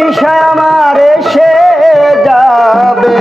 বিষয় আমার এসে যাবে।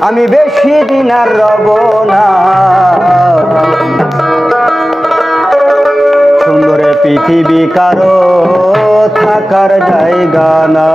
আমি বেশি দিন আর রব না। সুন্দরে পৃথিবী কারও থাকার জায়গা না।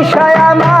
বিষয় আমার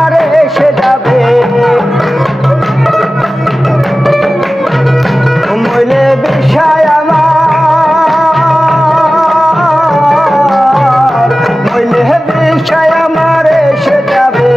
আমার এসে যাবে।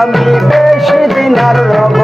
আমি বেশি দিন আর রব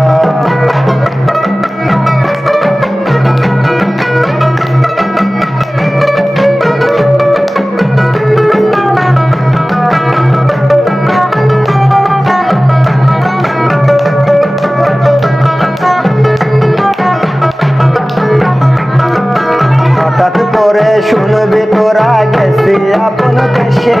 আপন দেশে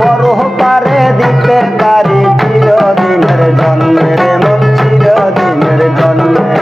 পরহ পারে দিতে পারি চিরদিনের জন্মের মন, চিরদিনের জন্মে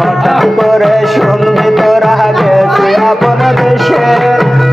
হঠাৎ করে শুনবি তোরা গেছি আপন দেশে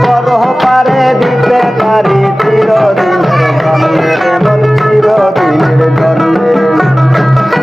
পরহ পারে দিতে পারি চিরদিনের জন্মের মন, চিরদিনের জন্মে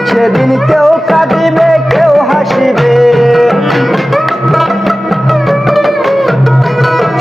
সেদিন কেউ কাঁদিবে, কেউ হাসিবে।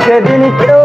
সেদিন কেউ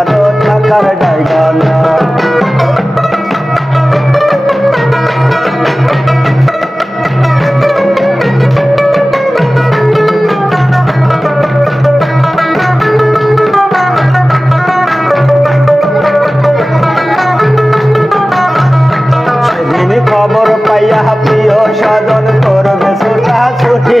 খবর পাইয়া প্রিয় সাধন করবে ছোটা ছুটি।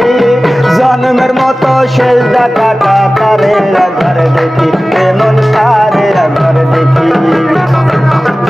জন্মের মতো শেষ ডাকাটা তারে রাখার দেখি এমন তারে রাখার দেখি।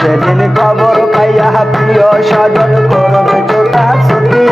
সেদিন খবর পাইয়া প্রিয় সাধন করবে ছোটা ছুটি।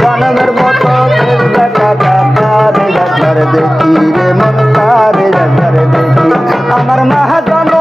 জন্মের মতো শেষ ডাকাটা তারে রাখার দেখি এমন তারে রাখার দেখি। আমার মহাজননী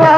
মা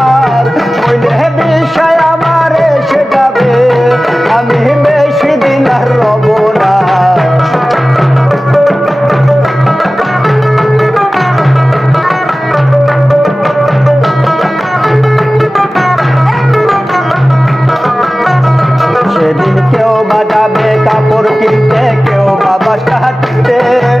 আছে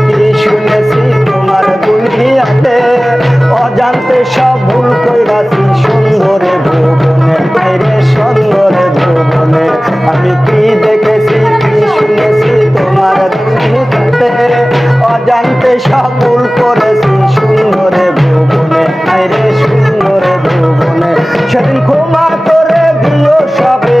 দিও সবে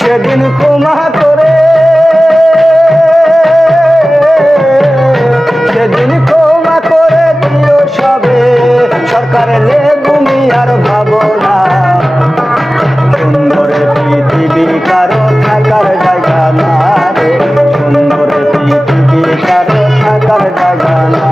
সেদিন ক্ষমা করে। সেদিন ক্ষমা করে দিও সবে। সরকারের লেগুমি আর ভাবনা সুন্দর পৃথিবী কারও থাকার জায়গা না সুন্দর পৃথিবী কারও থাকার জায়গা না